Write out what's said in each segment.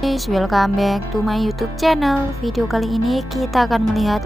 guys, welcome back to my youtube channel. Video kali ini kita akan melihat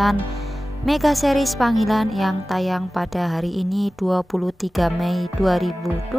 mega series panggilan yang tayang pada hari ini 23 Mei 2022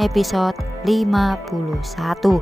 episode 51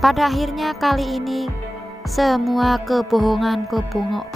Pada akhirnya kali ini semua kebohongan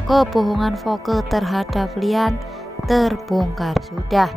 kebohongan, Foke terhadap Lian terbongkar sudah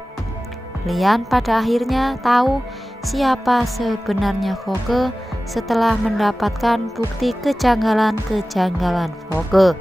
Lian pada akhirnya tahu siapa sebenarnya Foke setelah mendapatkan bukti kejanggalan-kejanggalan Foke.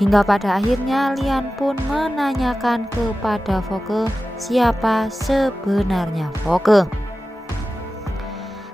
Hingga pada akhirnya Lian pun menanyakan kepada Foke siapa sebenarnya Foke.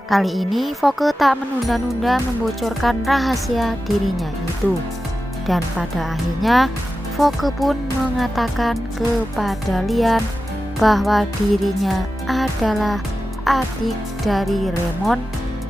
Kali ini Foke tak menunda-nunda membocorkan rahasia dirinya itu. Dan pada akhirnya Foke pun mengatakan kepada Lian bahwa dirinya adalah adik dari Remon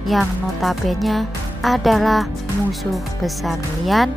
yang notabene adalah musuh besar Lian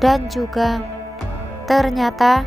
dan juga ternyata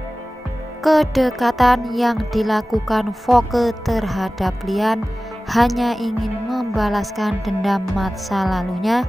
kedekatan yang dilakukan Foke terhadap Lian hanya ingin membalaskan dendam masa lalunya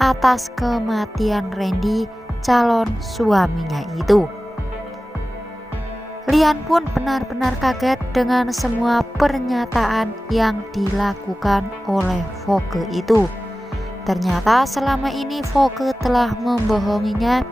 atas kematian Randy calon suaminya itu. Lian pun benar-benar kaget dengan semua pernyataan yang dilakukan oleh Foke itu. Ternyata selama ini Foke telah membohonginya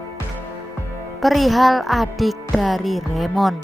perihal adik dari Remon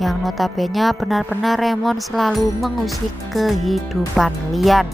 yang notabene benar-benar Remon selalu mengusik kehidupan Lian.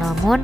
Namun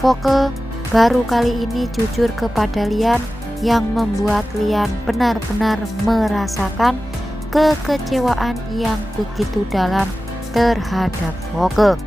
Foke baru kali ini jujur kepada Lian yang membuat Lian benar-benar merasakan kekecewaan yang begitu dalam terhadap Foke.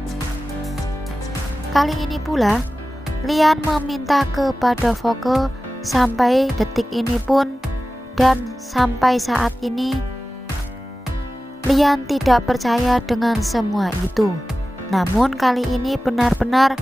Kali ini pula, Lian meminta kepada Foke sampai detik ini pun dan sampai saat ini Lian tidak percaya dengan semua itu. Namun kali ini benar-benar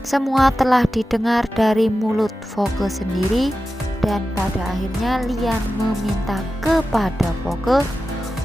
semua telah didengar dari mulut Foke sendiri dan pada akhirnya Lian meminta kepada Foke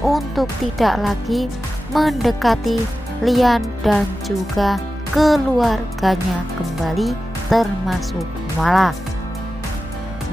untuk tidak lagi mendekati Lian dan juga keluarganya kembali termasuk Mala.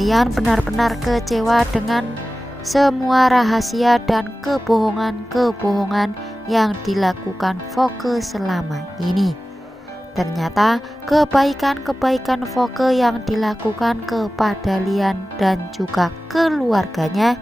Lian benar-benar kecewa dengan semua rahasia dan kebohongan-kebohongan yang dilakukan Foke selama ini. Ternyata kebaikan-kebaikan Foke yang dilakukan kepada Lian dan juga keluarganya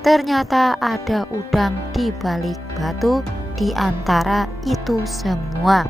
ternyata ada udang di balik batu di antara itu semua.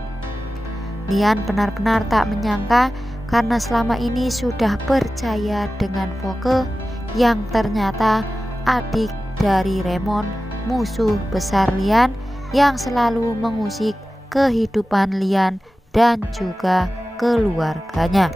Lian benar-benar tak menyangka karena selama ini sudah percaya dengan Foke yang ternyata adik dari Remon, musuh besar Lian yang selalu mengusik kehidupan Lian dan juga keluarganya.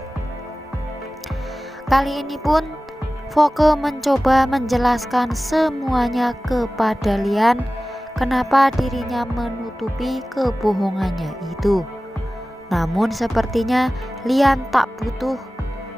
Kali ini pun Foke mencoba menjelaskan semuanya kepada Lian kenapa dirinya menutupi kebohongannya itu. Namun sepertinya Lian tak butuh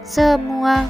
semua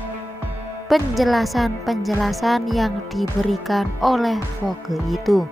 penjelasan-penjelasan yang diberikan oleh Foke itu.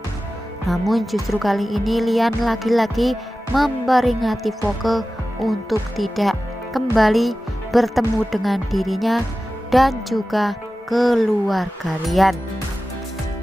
Namun justru kali ini Lian lagi-lagi memperingati Foke untuk tidak kembali bertemu dengan dirinya dan juga keluarga Lian.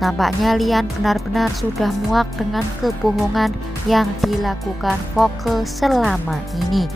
Nampaknya Lian benar-benar sudah muak dengan kebohongan yang dilakukan Foke selama ini.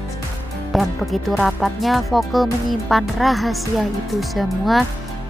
Dan begitu rapatnya Foke menyimpan rahasia itu semua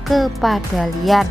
kepada Lian.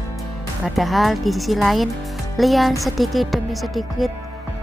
Padahal di sisi lain Lian sedikit demi sedikit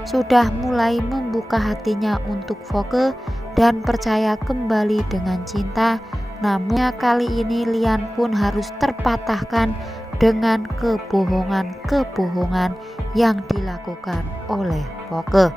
sudah mulai membuka hatinya untuk Foke dan percaya kembali dengan cinta. Namun kali ini Lian pun harus terpatahkan dengan kebohongan-kebohongan yang dilakukan oleh Foke.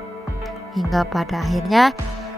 Hingga pada akhirnya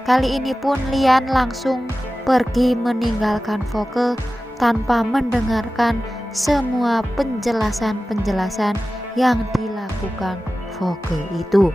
kali ini pun Lian langsung pergi meninggalkan Foke tanpa mendengarkan semua penjelasan-penjelasan yang dilakukan Foke itu.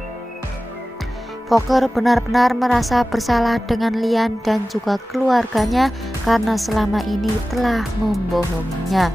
Fokker benar-benar merasa bersalah dengan Lian dan juga keluarganya karena selama ini telah membohonginya.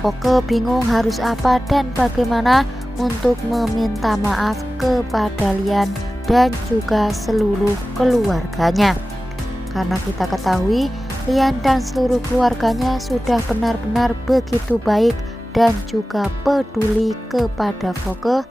Fokke bingung harus apa dan bagaimana untuk meminta maaf kepada Lian dan juga seluruh keluarganya. karena kita ketahui Lian dan seluruh keluarganya sudah benar-benar begitu baik dan juga peduli kepada Foke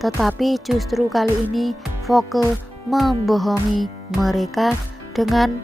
tetapi justru kali ini Foke membohongi mereka dengan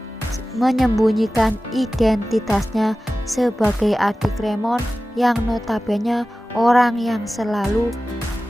menyembunyikan identitasnya sebagai adik Remon yang notabene orang yang selalu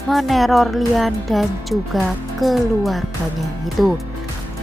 meneror Lian dan juga keluarganya itu.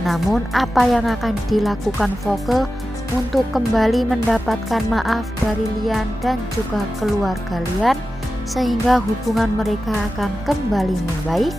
Namun apa yang akan dilakukan Foke untuk kembali mendapatkan maaf dari Lian dan juga keluarga Lian sehingga hubungan mereka akan kembali membaik?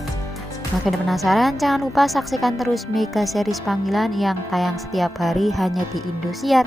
Makin penasaran? Jangan lupa saksikan terus mega series panggilan yang tayang setiap hari hanya di Indosiar.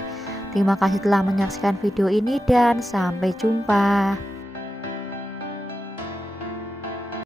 Terima kasih telah menyaksikan video ini dan sampai jumpa.